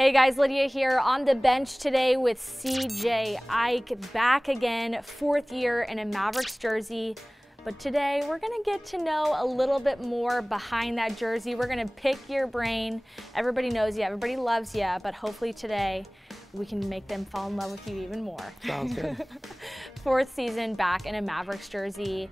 Hey guys, Lydia here on the bench today with CJ Eick back again, fourth year in a Mavericks jersey. But today we're gonna get to know a little bit more behind that jersey. We're gonna pick your brain. Everybody knows you, everybody loves you, but hopefully today we can make them fall in love with you even more. Sounds good. Fourth season back in a Mavericks jersey.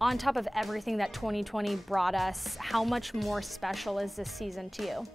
On top of everything that 2020 brought us, how much more special is this season to you?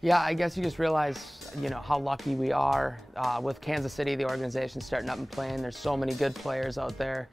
Yeah, I guess you just realize, you know, how lucky we are uh, with Kansas City, the organization starting up and playing. There's so many good players out there,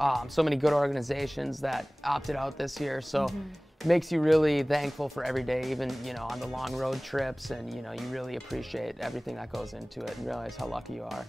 um, so many good organizations that opted out this year. So mm -hmm. makes you really thankful for every day, even you know on the long road trips, and you know you really appreciate everything that goes into it and realize how lucky you are.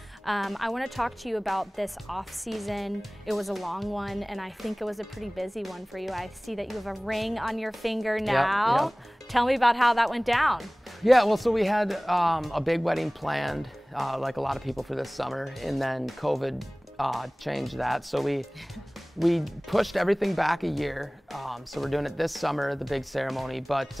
Um, I want to talk to you about this off season. It was a long one, and I think it was a pretty busy one for you. I see that you have a ring on your finger now. Yep, yep. Tell me about how that went down. Yeah, well, so we had um, a big wedding planned, uh, like a lot of people for this summer, and then COVID uh, changed that. So we we pushed everything back a year. Um, so we're doing it this summer, the big ceremony, but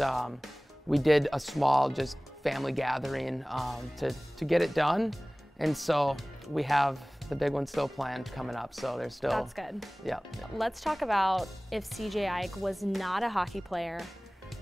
um, we did a small, just family gathering um, to to get it done, and so we have the big one still planned coming up. So there's still that's good. Yeah. yeah. Let's talk about if CJ Eick was not a hockey player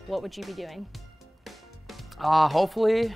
what would you be doing? Uh, hopefully,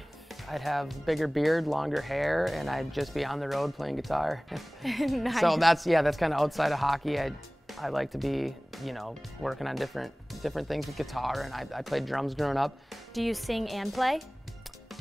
I'd have bigger beard, longer hair, and I'd just be on the road playing guitar. nice. So that's yeah, that's kind of outside of hockey. I I like to be you know working on different different things with guitar, and I, I played drums growing up. Do you sing and play?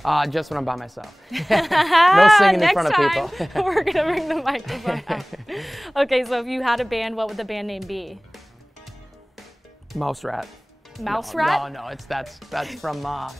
Uh, just when I'm by myself. no singing in front of people. we're gonna bring the microphone out. Okay, so if you had a band, what would the band name be? Mouse Rat. Mouse no, rat? No, no, it's that's that's from uh,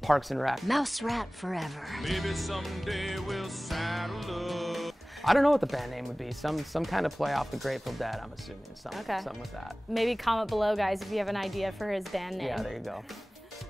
Parks and Rec. Mouse rat forever. Maybe someday we'll saddle up. I don't know what the band name would be. Some some kind of play off the Grateful Dead, I'm assuming. Some, okay. Something with that. Maybe comment below, guys, if you have an idea for his band name. Yeah, there you go.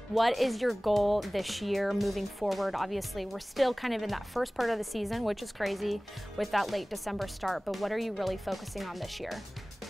What is your goal this year moving forward? Obviously, we're still kind of in that first part of the season, which is crazy with that late December start, but what are you really focusing on this year?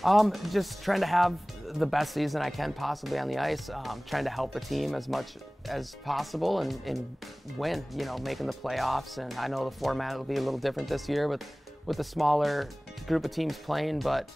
Um, just trying to have the best season I can possibly on the ice, um, trying to help the team as much as possible and, and, win, you know, making the playoffs. And I know the format will be a little different this year with, with a smaller group of teams playing, but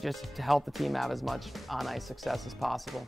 just to help the team have as much on ice success as possible.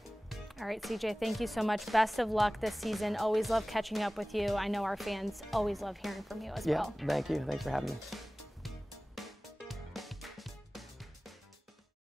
All right, CJ, thank you so much. Best of luck this season. Always love catching up with you. I know our fans always love hearing from you as yeah, well. Thank you. Thanks for having me.